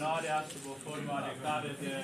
onoarea sub o formă oarecare de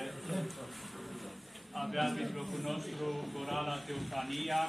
a avea mijlocul nostru Corala Teofania,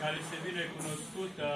care se vine cunoscută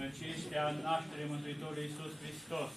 în cinstea nașterii Mântuitorului Iisus Hristos.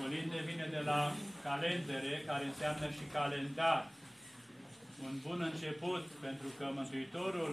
Colinde vine de la calendere, care înseamnă și calendar. Un bun început, pentru că Mântuitorul,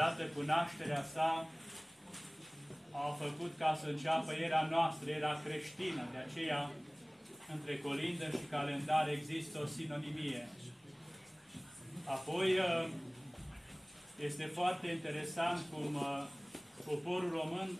dată cu nașterea sa, a făcut ca să înceapă era noastră, era creștină. De aceea, între colindă și calendar există o sinonimie. Apoi, ă, este foarte interesant cum ă, poporul român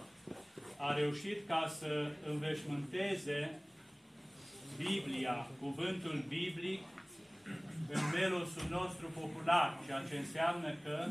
a reușit ca să înveșmânteze Biblia, cuvântul biblic, în melosul nostru popular, ceea ce înseamnă că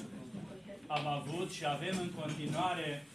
am avut și avem în continuare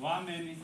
oameni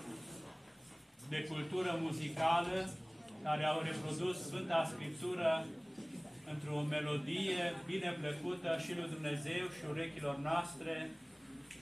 de cultură muzicală care au reprodus Sfânta Scriptură într-o melodie bine plăcută și lui Dumnezeu și urechilor noastre,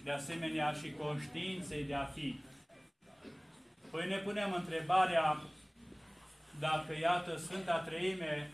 de asemenea și conștiinței de a fi. Păi ne punem întrebarea dacă, iată, Sfânta Treime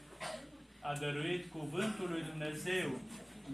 a dăruit Cuvântul lui Dumnezeu,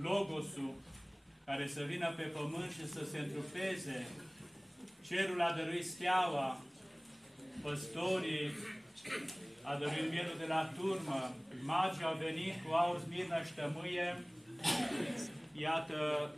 Logosul, care să vină pe pământ și să se întrupeze Cerul a dăruit steaua, păstorii a dăruit mielul de la turmă, magii au venit cu aur, smirnă și tămâie, iată,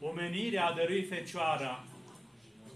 omenirea a dăruit Fecioara.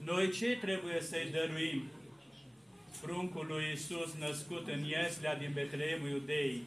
Noi ce trebuie să-i dăruim? Pruncul lui Iisus născut în Ieslea din Betleemul Iudei.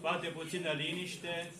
Poate puțină liniște,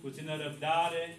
puțină răbdare,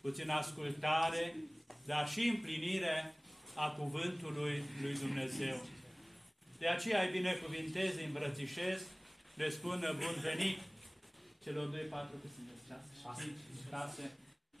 puțină ascultare, dar și împlinire a cuvântului lui Dumnezeu. De aceea îi binecuvintez, îi îmbrățișez, le spun bun venit celor doi, patru, cât șase, șase,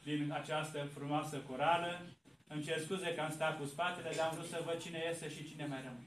din această frumoasă corală. Îmi cer scuze că am stat cu spatele, dar am vrut să văd cine iese și cine mai rămâne.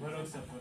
Vă rog să vă